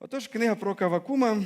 Отож, книга про Кавакума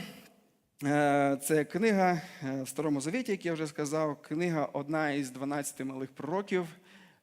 е, це книга е, в Старому Завіті, як я вже сказав, книга одна із 12 малих пророків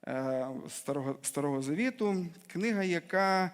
е, Старого, Старого Завіту, книга, яка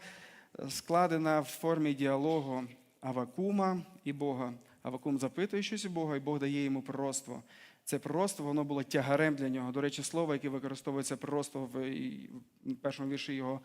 складена в формі діалогу Авакума і Бога. Авакум запитує щось у Бога, і Бог дає йому пророцтво. Це пророцтво, воно було тягарем для нього. До речі, слово, яке використовується пророцтво в першому вірші його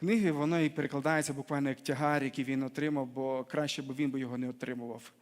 книги, воно і перекладається буквально як тягар, який він отримав, бо краще б він би його не отримував.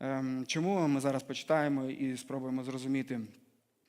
Ем, Чому ми зараз почитаємо і спробуємо зрозуміти?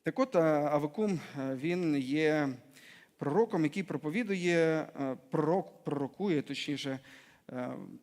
Так от, е, Авакум е, він є пророком, який проповідує, е, пророк, пророкує, точніше,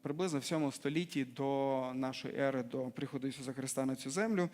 приблизно в 7 столітті до нашої ери, до приходу Ісуса Христа на цю землю.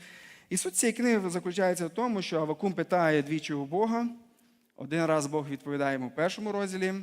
І суть цієї книги заключається в тому, що Авакум питає двічі у Бога. Один раз Бог відповідає йому в першому розділі,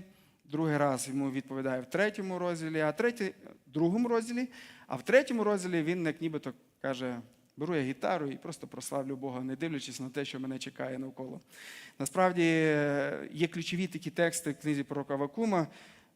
другий раз йому відповідає в третьому розділі, а третій в другому розділі. А в третьому розділі він як нібито каже: беру я гітару і просто прославлю Бога, не дивлячись на те, що мене чекає навколо. Насправді е, є ключові такі тексти в книзі пророка Авакума.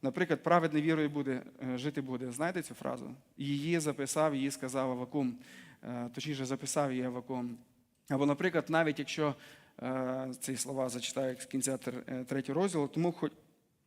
Наприклад, праведне вірою буде, е, жити буде. Знаєте цю фразу? Її записав, її сказав Авакум. Е, Точніше, записав її Авакум. Або, наприклад, навіть якщо ці слова зачитаю з кінця третього розділу, тому хоч,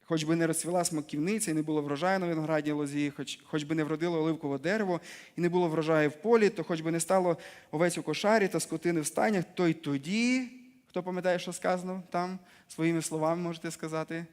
хоч би не розцвіла смоківниця, і не було врожаю на виноградній лозі, хоч, хоч би не вродило оливкове дерево, і не було врожаю в полі, то хоч би не стало овець у кошарі та скотини в станях, то й тоді, хто пам'ятає, що сказано там, своїми словами можете сказати,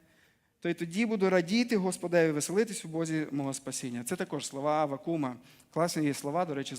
то й тоді буду радіти Господеві, веселитись у Бозі мого спасіння. Це також слова Авакума. Класні слова, до речі,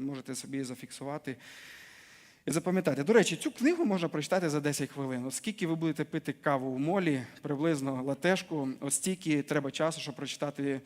можете собі зафіксувати і запам'ятати. До речі, цю книгу можна прочитати за 10 хвилин. От скільки ви будете пити каву в молі, приблизно латешку, стільки треба часу, щоб прочитати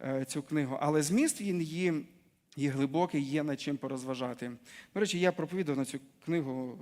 е, цю книгу. Але зміст він є, є глибокий, є над чим порозважати. До речі, я проповідав на цю книгу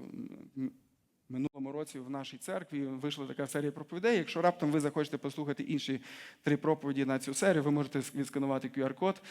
минулому році в нашій церкві. Вийшла така серія проповідей. Якщо раптом ви захочете послухати інші три проповіді на цю серію, ви можете відсканувати QR-код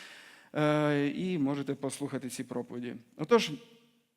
е, і можете послухати ці проповіді. Отож,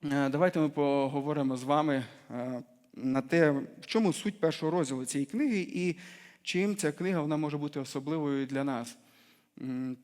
Давайте ми поговоримо з вами е, на те, в чому суть першого розділу цієї книги і чим ця книга вона може бути особливою для нас.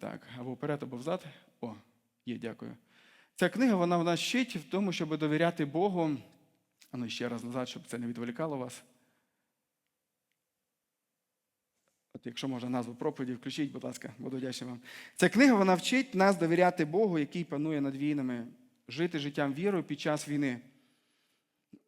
Так, або вперед, або взад. О, є, дякую. Ця книга вона в нас вчить в тому, щоб довіряти Богу. Ну ще раз назад, щоб це не відволікало вас. От якщо можна назву проповіді, включіть, будь ласка, буду вдячний вам. Ця книга вона вчить нас довіряти Богу, який панує над війнами, жити життям вірою під час війни.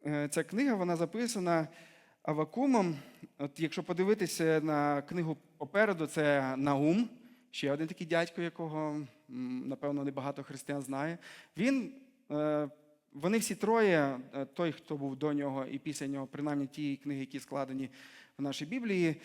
Е, Ця книга вона записана Авакумом. От якщо подивитися на книгу попереду, це Наум, ще один такий дядько, якого, напевно, небагато християн знає. Він, е, вони всі троє, е, той, хто був до нього, і після нього, принаймні ті книги, які складені в нашій Біблії.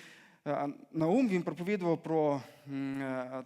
Наум він проповідував про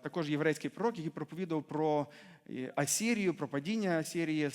також єврейський пророк, який проповідував про Асірію, про падіння Асірії. Е,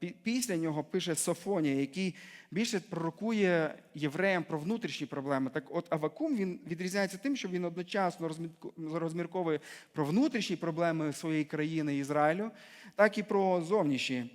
пі- Після нього пише Софонія, який більше пророкує євреям про внутрішні проблеми. Так от Авакум він відрізняється тим, що він одночасно розмірковує про внутрішні проблеми своєї країни Ізраїлю, так і про зовнішні.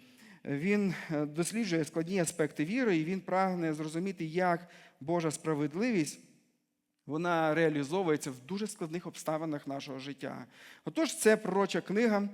Він е, досліджує складні аспекти віри, і він прагне зрозуміти, як Божа справедливість вона реалізовується в дуже складних обставинах нашого життя. Отож, це пророча книга,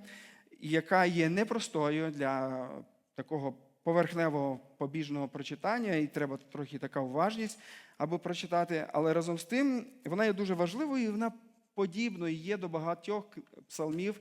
яка є непростою для такого поверхневого побіжного прочитання, і треба трохи така уважність, аби прочитати. Але разом з тим вона є дуже важливою, і вона подібною є до багатьох псалмів в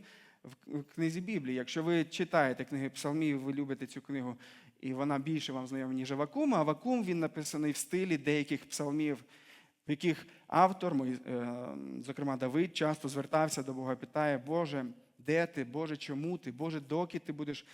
в книзі Біблії. Якщо ви читаєте книги псалмів, ви любите цю книгу, і вона більше вам знайома, ніж Авакум, а Авакум він написаний в стилі деяких псалмів, в яких автор, е, зокрема Давид, часто звертався до Бога, питає, Боже, де ти? Боже, чому ти? Боже, доки ти будеш,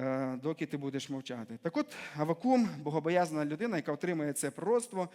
е, доки ти будеш мовчати? Так от Авакум, богобоязна людина, яка отримує це пророцтво,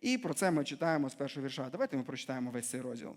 і про це ми читаємо з першого вірша. Давайте ми прочитаємо весь цей розділ.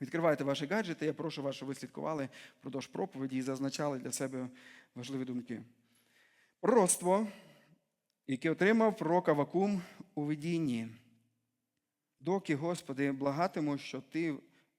Відкривайте ваші гаджети, я прошу вас, щоб ви слідкували впродовж проповіді і зазначали для себе важливі думки. Пророцтво, яке отримав пророк Авакум у видінні. Доки, Господи, благатиму, що ти,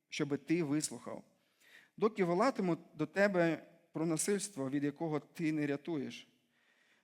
щоби ти вислухав. Доки волатиму до тебе про насильство, від якого ти не рятуєш.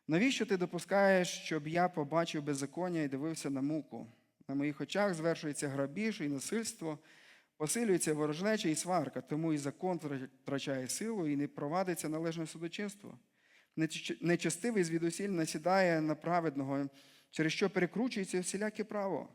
Навіщо ти допускаєш, щоб я побачив беззаконня і дивився на муку? На моїх очах звершується грабіж і насильство, посилюється ворожнеча і сварка, тому і закон втрачає силу і не провадиться належне судочинство. Нечестивий звідусіль насідає на праведного, через що перекручується всіляке право.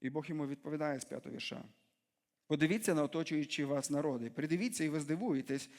І Бог йому відповідає з п'ятого вірша. Подивіться на оточуючі вас народи, придивіться і ви здивуєтесь,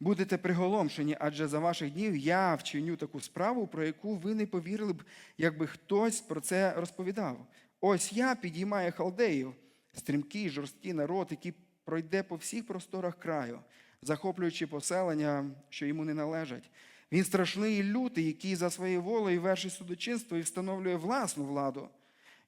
будете приголомшені, адже за ваших днів я вчиню таку справу, про яку ви не повірили б, якби хтось про це розповідав. Ось я підіймаю халдеїв, стрімкий, жорсткий народ, який пройде по всіх просторах краю, захоплюючи поселення, що йому не належать. Він страшний лютий, який за своєю волею вершить судочинство і встановлює власну владу.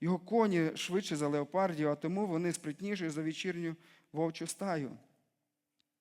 Його коні швидше за леопардів, а тому вони спритніші за вечірню вовчу стаю.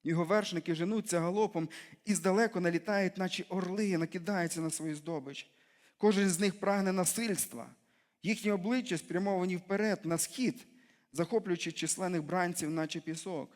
Його вершники женуться галопом і здалеку налітають, наче орли, накидаються на свою здобич. Кожен з них прагне насильства. Їхні обличчя спрямовані вперед, на схід, захоплюючи численних бранців, наче пісок.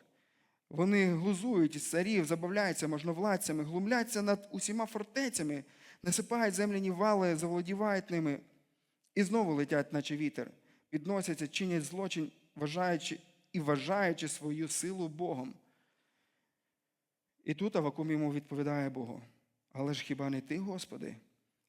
Вони глузують із царів, забавляються можновладцями, глумляться над усіма фортецями, насипають земляні вали, заволодівають ними і знову летять, наче вітер, підносяться, чинять злочин, вважаючи і вважаючи свою силу Богом. І тут Авакум йому відповідає Богу. Але ж хіба не ти, Господи,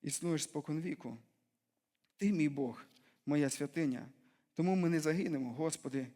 існуєш спокон віку? Ти, мій Бог, моя святиня, тому ми не загинемо, Господи.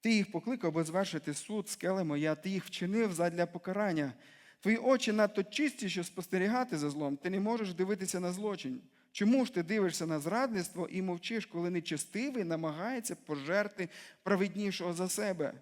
Ти їх покликав, аби звершити суд, скеле моя, ти їх вчинив задля покарання. Твої очі надто чисті, щоб спостерігати за злом. Ти не можеш дивитися на злочин. Чому ж ти дивишся на зрадництво і мовчиш, коли нечестивий намагається пожерти праведнішого за себе?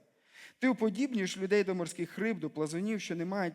Ти уподібнюєш людей до морських риб, до плазунів, що не мають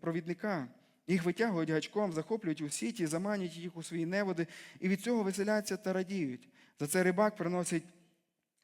провідника. Їх витягують гачком, захоплюють у сіті, заманюють їх у свої неводи, і від цього веселяться та радіють. За це рибак приносить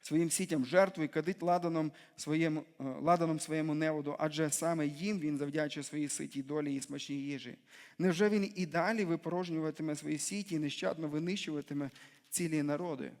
своїм сітям жертву і кадить ладаном своєму, е, ладаном своєму неводу, адже саме їм він завдячує своїй ситій долі і смачній їжі. Невже він і далі випорожнюватиме свої сіті і нещадно винищуватиме цілі народи?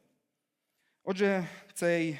Отже, цей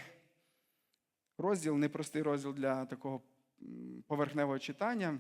розділ, непростий розділ для такого поверхневого читання,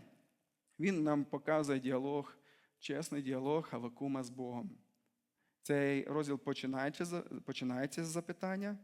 він нам показує діалог, чесний діалог Авакума з Богом. Цей розділ починається, починається з запитання,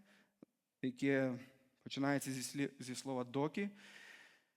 яке починається зі, слова доки.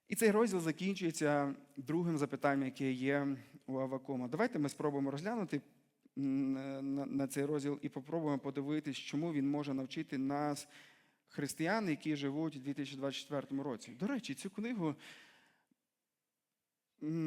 І цей розділ закінчується другим запитанням, яке є у Авакума. Давайте ми спробуємо розглянути на, цей розділ і попробуємо подивитись, чому він може навчити нас, християн, які живуть у 2024 році. До речі, цю книгу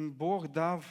Бог дав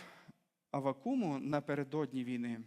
Авакуму напередодні війни.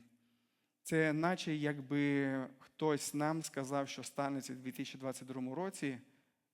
Це наче якби хтось нам сказав, що станеться в 2022 році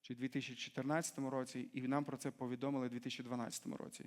чи 2014 році, і нам про це повідомили в 2012 році.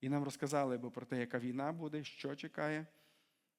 І нам розказали бо про те, яка війна буде, що чекає.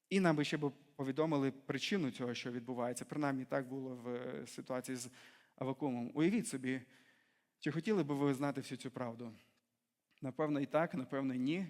І нам би ще б повідомили причину цього, що відбувається. Принаймні так було в е, ситуації з Авакумом. Уявіть собі, чи хотіли би ви знати всю цю правду? Напевно, і так, напевно, і ні.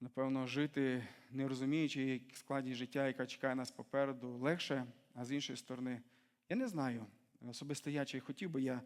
Напевно, жити, не розуміючи як складі життя, яка чекає нас попереду, легше, а з іншої сторони, я не знаю. Особисто я чи хотів би я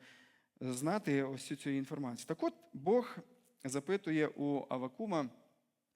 знати ось цю, цю інформацію. Так от Бог запитує у Авакума,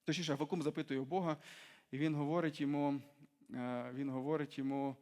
точніше, Авакум запитує у Бога, і він говорить йому, е, він говорить йому,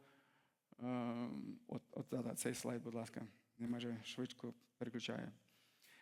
е, от, от да, цей слайд, будь ласка, не майже швидко переключає.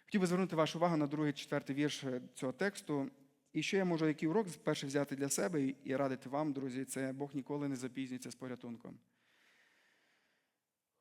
Хотів би звернути вашу увагу на другий, четвертий вірш е, цього тексту. І що я можу який урок перший взяти для себе і- радити вам, друзі, це Бог ніколи не запізнюється з порятунком.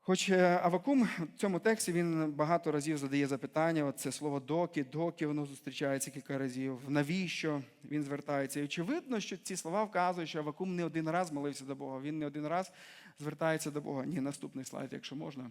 Хоч е, Авакум в цьому тексті він багато разів задає запитання, це слово доки, доки воно зустрічається кілька разів, навіщо він звертається. І очевидно, що ці слова вказують, що Авакум не один раз молився до Бога, він не один раз звертається до Бога. Ні, наступний слайд, якщо можна,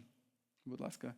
будь ласка.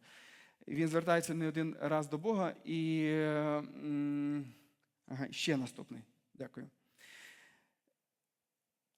Він звертається не один раз до Бога і. Ага, ще наступний. Дякую.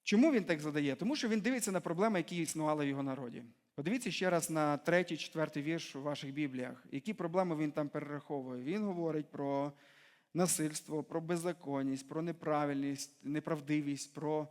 Чому він так задає? Тому що він дивиться на проблеми, які існували в його народі. Подивіться ще раз на третій, четвертий вірш у ваших Бібліях. Які проблеми він там перераховує? Він говорить про насильство, про беззаконність, про неправильність, неправдивість, про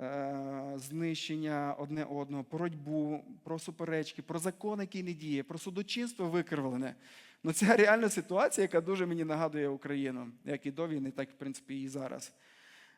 е, знищення одне одного, боротьбу, про суперечки, про закон, який не діє, про судочинство викривлене. Ну, це реальна ситуація, яка дуже мені нагадує Україну, як і до війни, так, в принципі, і зараз.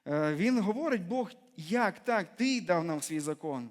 Е, Він говорить, Бог, як так, ти дав нам свій закон.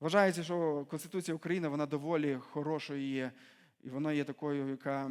Вважається, що Конституція України вона доволі хорошою є і воно є такою, яка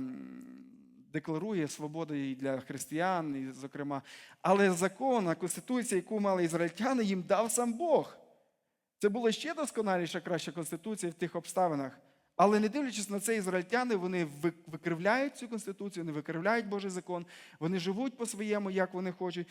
декларує свободу і для християн, і, зокрема. Але закон, а конституція, яку мали ізраїльтяни, їм дав сам Бог. Це була ще досконаліша, краща конституція в тих обставинах. Але не дивлячись на це, ізраїльтяни вони викривляють цю конституцію, вони викривляють Божий закон, вони живуть по-своєму, як вони хочуть.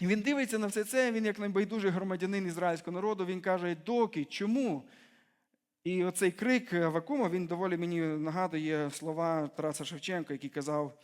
І він дивиться на все це, він, як найбайдужий громадянин ізраїльського народу, він каже: доки, чому? І оцей крик Авакума, він доволі мені нагадує слова Тараса Шевченка, який казав: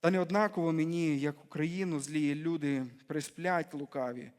та не однаково мені, як Україну, злі люди присплять лукаві,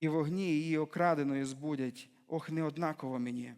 і вогні її окраденої збудять. Ох, не однаково мені.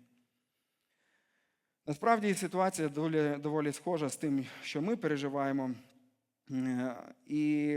Насправді ситуація доволі, доволі схожа з тим, що ми переживаємо. Е, І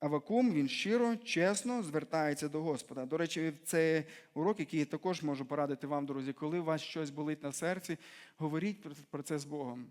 Авакум він щиро, чесно звертається до Господа. До речі, це урок, який я також можу порадити вам, друзі, коли у вас щось болить на серці, говоріть про- це з Богом.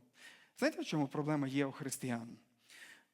Знаєте, в чому проблема є у християн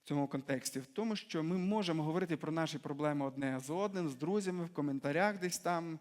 в цьому контексті? В тому, що ми можемо говорити про наші проблеми одне з одним, з друзями, в коментарях десь там,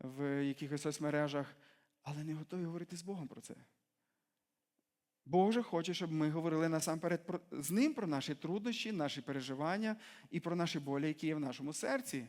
в якихось соцмережах, але не готові говорити з Богом про це. Бог же хоче, щоб ми говорили насамперед про, з ним про наші труднощі, наші переживання і про наші болі, які є в нашому серці,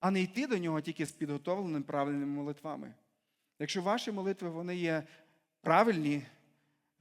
а не йти до нього тільки з підготовленими правильними молитвами. Якщо ваші молитви вони є правильні,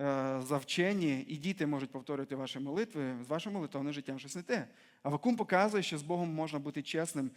е, завчені, і діти можуть повторювати ваші молитви, з вашим молитовним життям щось не те. А вакуум показує, що з Богом можна бути чесним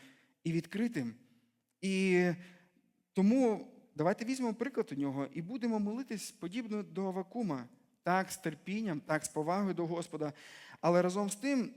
і відкритим. І тому давайте візьмемо приклад у нього і будемо молитись подібно до Авакума, так, з терпінням, так, з повагою до Господа. Але разом з тим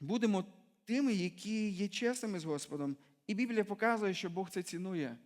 будемо тими, які є чесними з Господом. І Біблія показує, що Бог це цінує.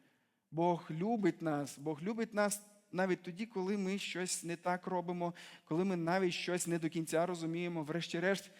Бог любить нас, Бог любить нас навіть тоді, коли ми щось не так робимо, коли ми навіть щось не до кінця розуміємо. Врешті-решт,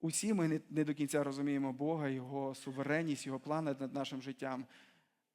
усі ми не- до кінця розуміємо Бога, Його суверенність, Його плани над нашим життям.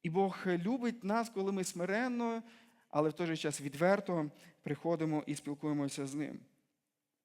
І Бог любить нас, коли ми смиренно, але в той же час відверто приходимо і спілкуємося з ним.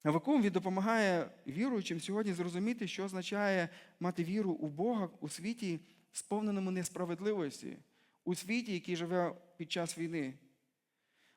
Авакум він допомагає віруючим сьогодні зрозуміти, що означає мати віру у Бога у світі, сповненому несправедливості, у світі, який живе під час війни.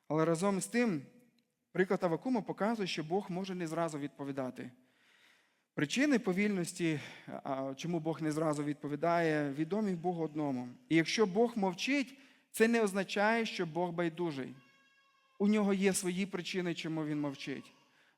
Але разом з тим, приклад Авакума показує, що Бог може не зразу відповідати. Причини повільності, чому Бог не зразу відповідає, відомі Богу одному. І якщо Бог мовчить, це не означає, що Бог байдужий. У нього є свої причини, чому він мовчить.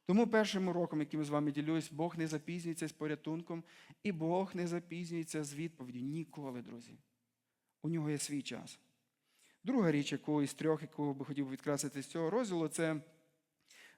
Тому першим уроком, яким з вами ділюсь, Бог не запізнюється з порятунком, і Бог не запізнюється з відповіді. Ніколи, друзі. У нього є свій час. Друга річ, яку із трьох, яку би хотів відкреслити з цього розділу, це,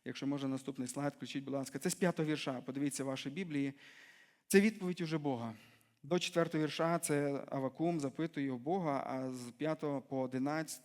якщо може, наступний слайд, включіть, будь ласка, це з п'ятого вірша. Подивіться в вашій Біблії. Це відповідь уже Бога. До четвертого вірша це Авакум запитує у Бога, а з 5 по 11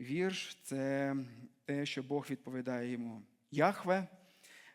вірш це те, що Бог відповідає йому. Яхве,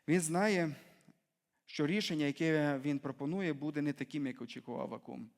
він знає, що рішення, яке він пропонує, буде не таким, як очікував Авакум.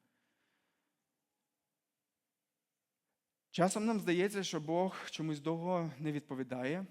Часом нам здається, що Бог чомусь довго не відповідає,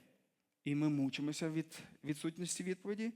і ми мучимося від відсутності відповіді.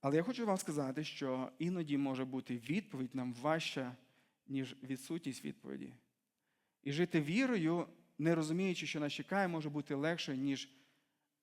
Але я хочу вам сказати, що іноді може бути відповідь нам важча, ніж відсутність відповіді. І жити вірою, не розуміючи, що нас чекає, може бути легше, ніж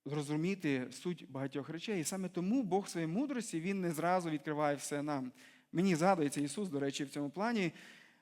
зрозуміти суть багатьох речей. І саме тому Бог в своїй мудрості Він не зразу відкриває все нам. Мені згадується Ісус, до речі, в цьому плані.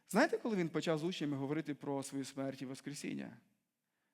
Знаєте, коли він почав з учнями говорити про свою смерть і Воскресіння?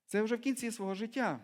Це вже в кінці свого життя.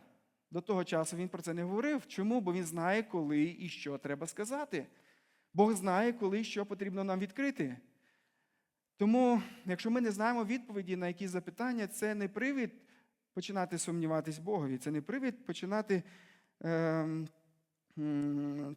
До того часу він про це не говорив. Чому? Бо він знає, коли і що треба сказати. Бог знає, коли і що потрібно нам відкрити. Тому, якщо ми не знаємо відповіді на якісь запитання, це не привід починати сумніватись Богові. Це не привід починати. Е,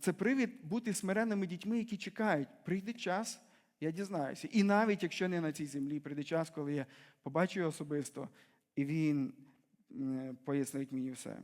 це привід бути смиренними дітьми, які чекають. Прийде час, я дізнаюся. І навіть якщо не на цій землі, прийде час, коли я побачу його особисто, і він пояснить мені все.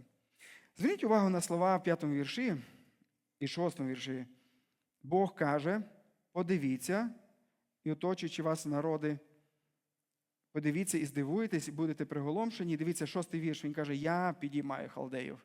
Зверніть увагу на слова в п'ятому вірші і шостому вірші. Бог каже: подивіться, і оточуючи вас народи, подивіться і здивуєтесь, і будете приголомшені. Дивіться, шостий вірш. Він каже: Я підіймаю халдеїв.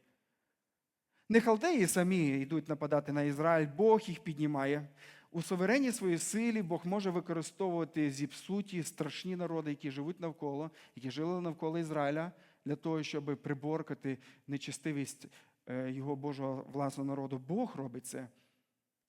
Не халдеї самі йдуть нападати на Ізраїль, Бог їх піднімає. У суверенній своїй силі Бог може використовувати зіпсуті страшні народи, які живуть навколо, які жили навколо Ізраїля. Для того, щоб приборкати нечистивість е, його Божого власного народу. Бог робить це.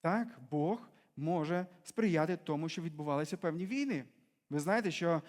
Так, Бог може сприяти тому, що відбувалися певні війни. Ви знаєте, що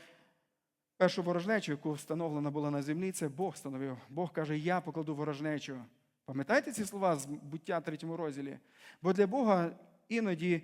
першу ворожнечу, яку встановлена була на землі, це Бог встановив. Бог каже: Я покладу ворожнечу. Пам'ятаєте ці слова з буття третьому розділі? Бо для Бога іноді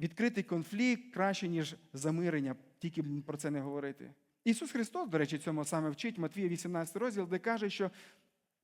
відкритий конфлікт краще, ніж замирення, тільки про це не говорити. Ісус Христос, до речі, цьому саме вчить Матвія 18 розділ, де каже, що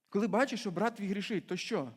коли бачиш, що брат твій грішить, то що?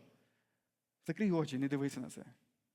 Закрий очі, не дивися на це.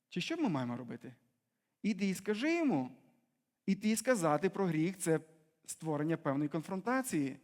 Чи що ми маємо робити? Іди і скажи йому. Іти сказати про гріх це створення певної конфронтації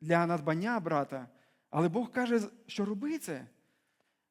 для надбання брата. Але Бог каже, що роби це.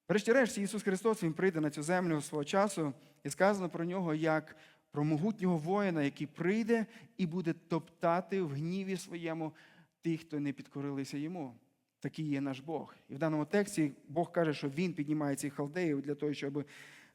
Врешті-решт, Ісус Христос Він прийде на цю землю свого часу, і сказано про нього як про могутнього воїна, який прийде і буде топтати в гніві своєму тих, хто не підкорилися йому. Такий є наш Бог. І в даному тексті Бог каже, що Він піднімає цих халдеїв для того, щоб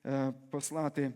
е, послати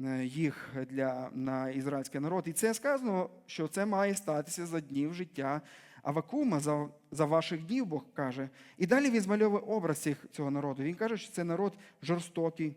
е, їх для, на ізраїльський народ. І це сказано, що це має статися за днів життя Авакума, за, за ваших днів, Бог каже. І далі він змальовує образ цих, цього народу. Він каже, що це народ жорстокий.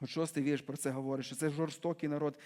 От шостий вірш про це говорить, що це жорстокий народ.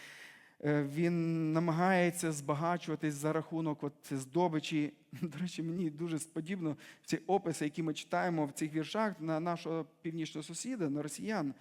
Е, Він намагається збагачуватись за рахунок от здобичі. До речі, мені дуже подібно ці описи, які ми читаємо в цих віршах на нашого північного сусіда, на росіян.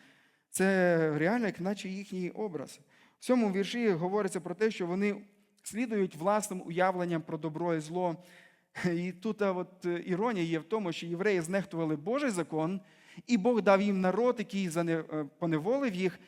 Це реально, як наче їхній образ. В цьому вірші говориться про те, що вони слідують власним уявленням про добро і зло. І тут от, е, іронія є в тому, що євреї знехтували Божий закон, і Бог дав їм народ, який е, поневолив їх,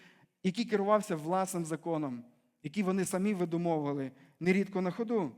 який керувався власним законом, який вони самі видумовували, нерідко на ходу.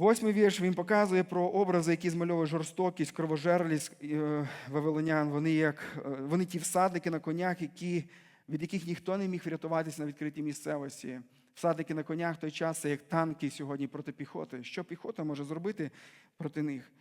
Восьмий вірш він показує про образи, які змальовує жорстокість, кровожерлість е, вавилонян. Вони як е, вони ті всадники на конях, які, від яких ніхто не міг врятуватися на відкритій місцевості. Всадники на конях той час це як танки сьогодні проти піхоти. Що піхота може зробити проти них?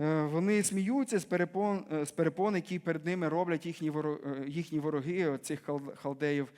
Е, Вони сміються з перепон, е, з перепон, які перед ними роблять їхні вороги, їхні вороги, цих халдеїв.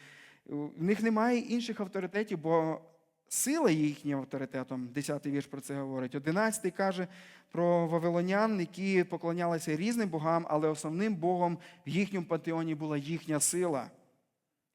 В них немає інших авторитетів, бо сила їхнім авторитетом. Десятий вірш про це говорить. Одинадцятий каже про вавилонян, які поклонялися різним богам, але основним богом в їхньому пантеоні була їхня сила.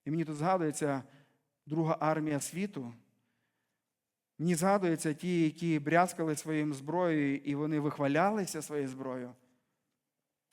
І мені тут згадується друга армія світу. Мені згадуються ті, які брязкали своїм зброєю, і вони вихвалялися своєю зброєю.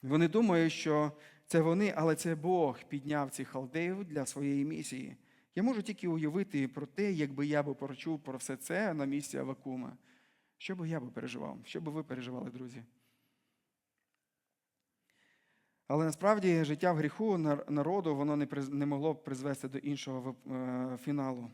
Вони думають, що це вони, але це Бог підняв цих халдеїв для своєї місії. Я можу тільки уявити про те, якби я би почув про все це на місці Авакума. Що би я би переживав? Що би ви переживали, друзі? Але насправді життя в гріху народу воно не, могло б призвести до іншого е, фіналу.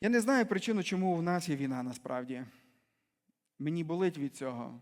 Я не знаю причину, чому в нас є війна насправді. Мені болить від цього.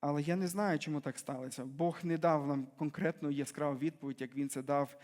Але я не знаю, чому так сталося. Бог не дав нам конкретну яскраву відповідь, як він це дав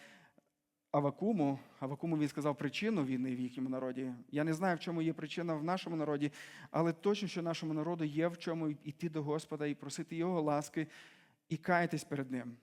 Авакуму. Авакуму він сказав причину війни в їхньому народі. Я не знаю, в чому є причина в нашому народі, але точно, що нашому народу є в чому йти до Господа і просити Його ласки і каятись перед Ним.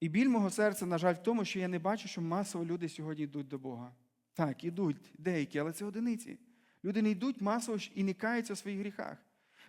І біль мого серця, на жаль, в тому, що я не бачу, що масово люди сьогодні йдуть до Бога. Так, ідуть деякі, але це одиниці. Люди не йдуть масово і не каються в своїх гріхах.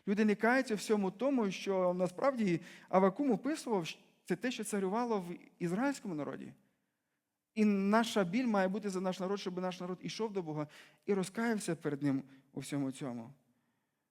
Люди не каються в всьому тому, що насправді Авакум описував, це те, що царювало в ізраїльському народі. І наша біль має бути за наш народ, щоб наш народ ішов до Бога і розкаявся перед Ним у всьому цьому.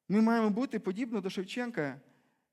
Ми маємо бути подібно до Шевченка,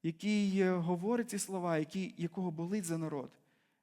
який е, говорить ці слова, який, якого болить за народ.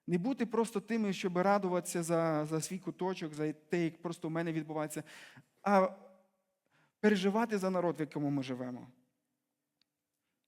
Не бути просто тими, щоб радуватися за, за свій куточок, за те, як просто в мене відбувається, а переживати за народ, в якому ми живемо.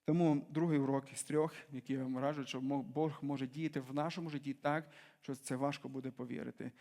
Тому другий урок із трьох, який я вам раджу, що Бог може діяти в нашому житті так, що це важко буде повірити.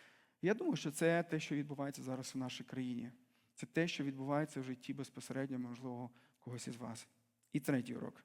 Я думаю, що це те, що відбувається зараз у нашій країні. Це те, що відбувається в житті безпосередньо, можливо, когось із вас. І третій урок.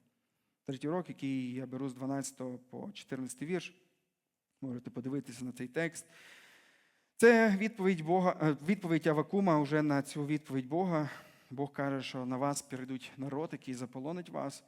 Третій урок, який я беру з 12 по 14 вірш. Можете подивитися на цей текст. Це відповідь Бога, е, відповідь Авакума вже на цю відповідь Бога. Бог каже, що на вас прийдуть народ, який заполонить вас.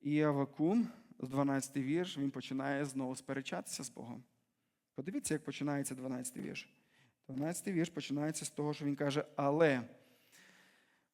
І Авакум, з 12 вірш, він починає знову сперечатися з Богом. Подивіться, як починається 12 вірш. 12 вірш починається з того, що він каже, але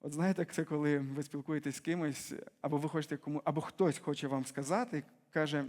От знаєте, це коли ви спілкуєтесь з кимось, або ви хочете кому, або хтось хоче вам сказати, каже,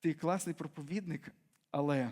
ти класний проповідник, але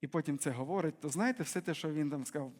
і потім це говорить, то знаєте, все те, що він там сказав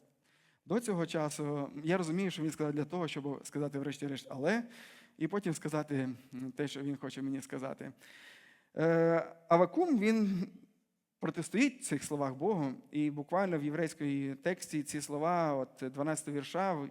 до цього часу, я розумію, що він сказав для того, щоб сказати, врешті-решт, але, і потім сказати те, що він хоче мені сказати. Е, Авакум він протистоїть цих словах Богу, і буквально в єврейській тексті ці слова, от 12 вірша,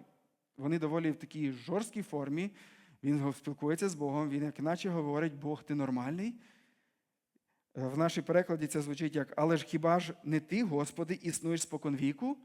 вони доволі в такій жорсткій формі. Він спілкується з Богом, він як іначе говорить, Бог, ти нормальний. Е, В нашій перекладі це звучить як Але ж хіба ж не ти, Господи, існуєш споконвіку?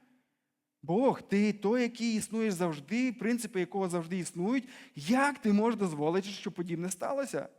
Бог, ти той, який існуєш завжди, принципи якого завжди існують. Як ти можеш дозволити, щоб подібне сталося?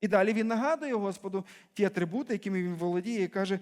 І далі він нагадує Господу ті атрибути, якими він володіє, і каже: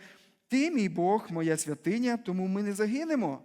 Ти, мій Бог, моя святиня, тому ми не загинемо.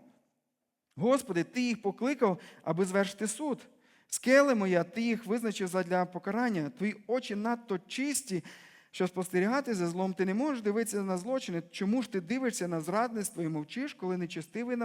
Господи, Ти їх покликав, аби звершити суд. Скеле моя, ти їх визначив задля покарання. Твої очі надто чисті, що спостерігати за злом ти не можеш дивитися на злочини. Чому ж ти дивишся на зрадництво і мовчиш, коли нечестивий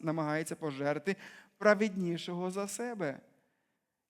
намагається, пожерти праведнішого за себе?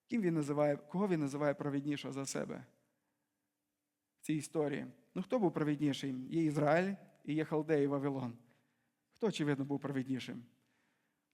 Ким він називає, кого він називає праведнішого за себе? В цій історії. Ну, хто був праведніший? Є Ізраїль і є Халдеї Вавилон. Хто, очевидно, був праведнішим?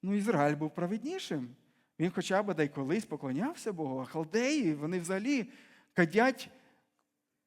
Ну, Ізраїль був праведнішим. Він хоча б дай колись поклонявся Богу, а халдеї вони взагалі кадять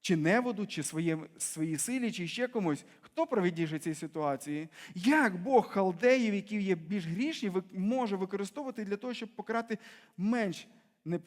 чи неводу, чи своє, своїй силі, чи ще комусь. Хто праведніший в цій ситуації? Як Бог халдеїв, які є більш грішні, може використовувати для того, щоб покарати менш не,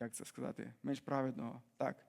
як це сказати, менш праведного? Так.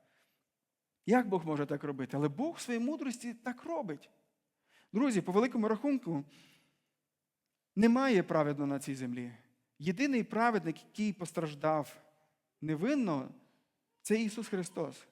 Як Бог може так робити? Але Бог в своїй мудрості так робить. Друзі, по великому рахунку, немає праведного на цій землі. Єдиний праведник, який постраждав невинно, це Ісус Христос.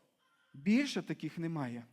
Більше таких немає.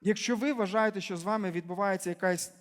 Якщо ви вважаєте, що з вами відбувається якась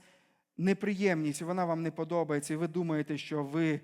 неприємність, і вона вам не подобається, і ви думаєте, що ви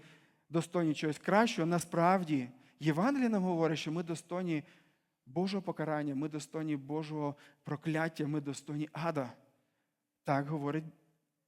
достойні чогось кращого, насправді Євангеліє нам говорить, що ми достойні Божого покарання, ми достойні Божого прокляття, ми достойні ада. Так говорить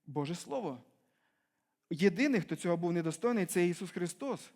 Боже Слово. Єдиний, хто цього був недостойний, це Ісус Христос,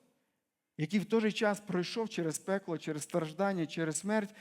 який в той же час пройшов через пекло, через страждання, через смерть,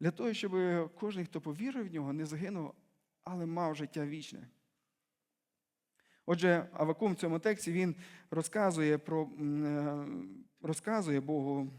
для того, щоб кожен, хто повірив в нього, не загинув, але мав життя вічне. Отже, Авакум в цьому тексті він розказує про е, розказує Богу,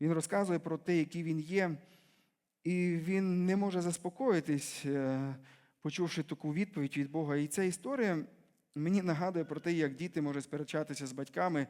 він розказує про те, який він є, і він не може заспокоїтись, е, почувши таку відповідь від Бога. І ця історія мені нагадує про те, як діти можуть сперечатися з батьками,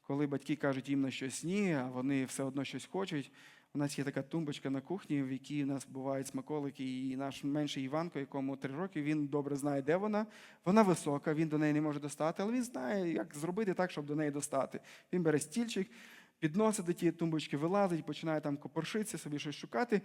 коли батьки кажуть їм на щось ні, а вони все одно щось хочуть. У нас є така тумбочка на кухні, в якій у нас бувають смаколики, і наш менший Іванко, якому три роки, він добре знає, де вона. Вона висока, він до неї не може достати, але він знає, як зробити так, щоб до неї достати. Він бере стільчик, підносить до тієї тумбочки, вилазить, починає там копоршитися, собі щось шукати.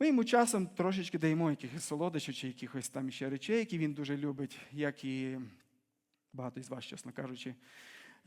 Ми йому часом трошечки даємо якихось солодощів чи якихось там ще речей, які він дуже любить, як і багато із вас, чесно кажучи.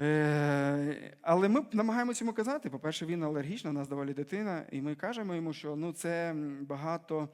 Е, але ми намагаємося йому казати, по-перше, він алергічна, у нас доволі дитина, і ми кажемо йому, що ну, це багато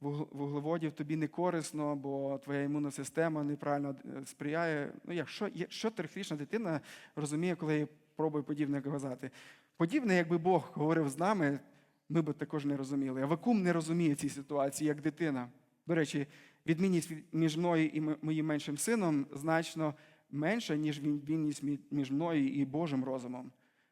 вуглеводів тобі не корисно, бо твоя імунна система неправильно е, сприяє. Ну, як, що трьохрічна дитина розуміє, коли я пробую подібне казати? Подібне, якби Бог говорив з нами, ми б також не розуміли. А вакуум не розуміє цій ситуації, як дитина. До речі, відмінність між мною і моїм меншим сином значно менша, ніж відмінність мі- між мною і Божим розумом.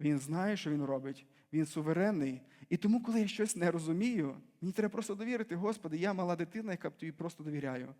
Він знає, що він робить, він суверенний. І тому, коли я щось не розумію, мені треба просто довірити, Господи, я мала дитина, яка тобі просто довіряю.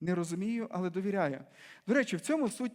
Не розумію, але довіряю. До речі, в цьому суть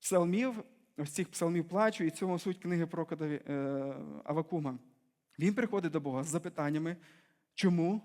псалмів, ось цих псалмів плачу, і в цьому суть книги Прокода е, Авакума. Він приходить до Бога з запитаннями, чому,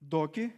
доки.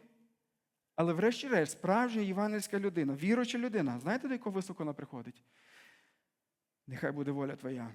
Але врешті-решт, справжня євангельська людина, віруча людина, знаєте, до якого високо вона приходить? Нехай буде воля твоя.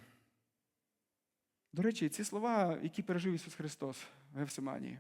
До речі, ці слова, які пережив Ісус Христос в Гефсиманії,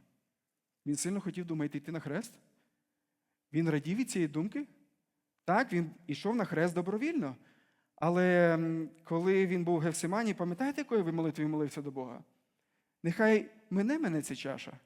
Він сильно хотів думати йти на хрест. Він радів від цієї думки. Так, він йшов на хрест добровільно. Але коли він був в Гефсиманії, пам'ятаєте, якою ви молитвою молився до Бога? Нехай мене мене ця чаша.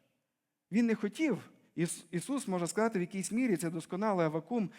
Він не хотів. Іс- Ісус, може сказати, в якійсь мірі це досконалий Авакум,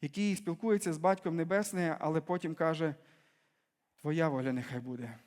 який спілкується з Батьком Небесним, але потім каже: Твоя воля нехай буде.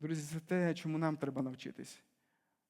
Друзі, це те, чому нам треба навчитись.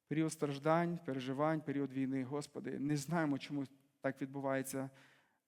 Період страждань, переживань, період війни, Господи, не знаємо, чому так відбувається,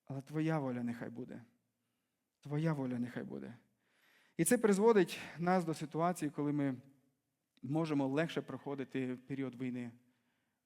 але Твоя воля нехай буде. Твоя воля нехай буде. І це призводить нас до ситуації, коли ми можемо легше проходити період війни,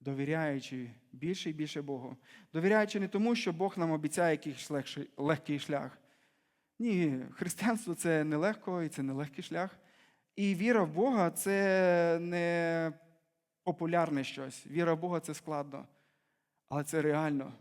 довіряючи більше і більше Богу. Довіряючи не тому, що Бог нам обіцяє якийсь легкий шлях. Ні, християнство це не легко і це не легкий шлях. І віра в Бога це не популярне щось. Віра в Бога це складно, але це реально.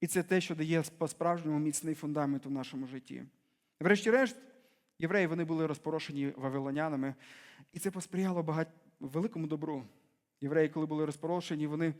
І це те, що дає по-справжньому міцний фундамент у нашому житті. Врешті-решт, євреї вони були розпорошені вавилонянами, і це посприяло багать... великому добру. Євреї, коли були розпорошені, вони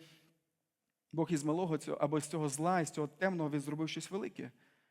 Бог із малого або з цього зла, з цього темного він зробив щось велике.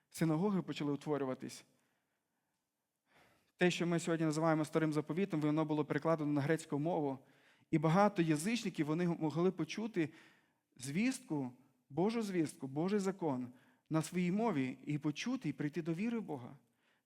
Синагоги почали утворюватись. Те, що ми сьогодні називаємо старим заповітом, воно було перекладено на грецьку мову. І багато язичників вони могли почути звістку, Божу звістку, Божий закон на своїй мові і почути, і прийти до віри в Бога.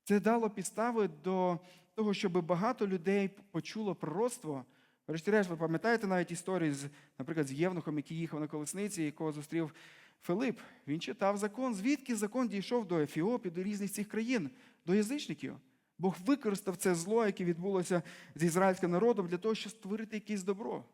Це дало підстави до того, щоб багато людей почуло пророцтво. Врешті-решт, ви пам'ятаєте навіть історію, з, наприклад, з Євнухом, який їхав на колесниці, якого зустрів Филип. Він читав закон. Звідки закон дійшов до Ефіопії, до різних цих країн, до язичників. Бог використав це зло, яке відбулося з ізраїльським народом, для того, щоб створити якесь добро.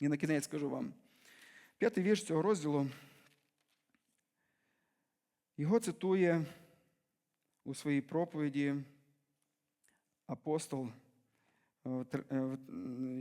І на кінець скажу вам. П'ятий вірш цього розділу. Його цитує у своїй проповіді апостол.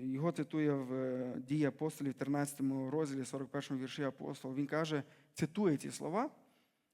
Його цитує в дії апостолів, 13 розділі, 41 вірші апостол. Він каже, цитує ці слова,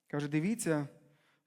каже: дивіться,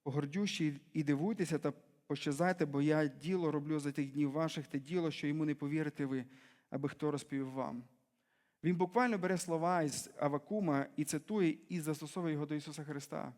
погордющі і дивуйтеся та пощазайте, бо я діло роблю за тих днів ваших, те діло, що йому не повірите ви, аби хто розповів вам. Він буквально бере слова із Авакума і цитує і застосовує його до Ісуса Христа.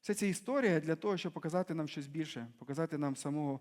Вся ця історія для того, щоб показати нам щось більше, показати нам самого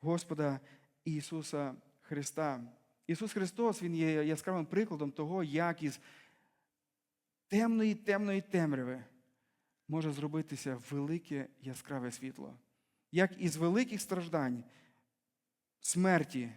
Господа Ісуса Христа. Ісус Христос Він є яскравим прикладом того, як із темної темної темряви може зробитися велике яскраве світло. Як із великих страждань, смерті,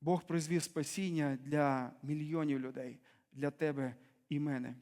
Бог призвів спасіння для мільйонів людей, для тебе і мене.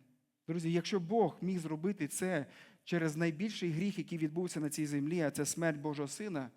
Друзі, якщо Бог міг зробити це через найбільший гріх, який відбувся на цій землі, а це смерть Божого Сина,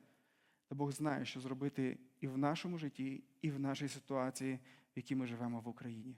то Бог знає, що зробити і в нашому житті, і в нашій ситуації, в якій ми живемо в Україні.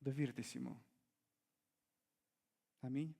Довіртесь йому. Амінь.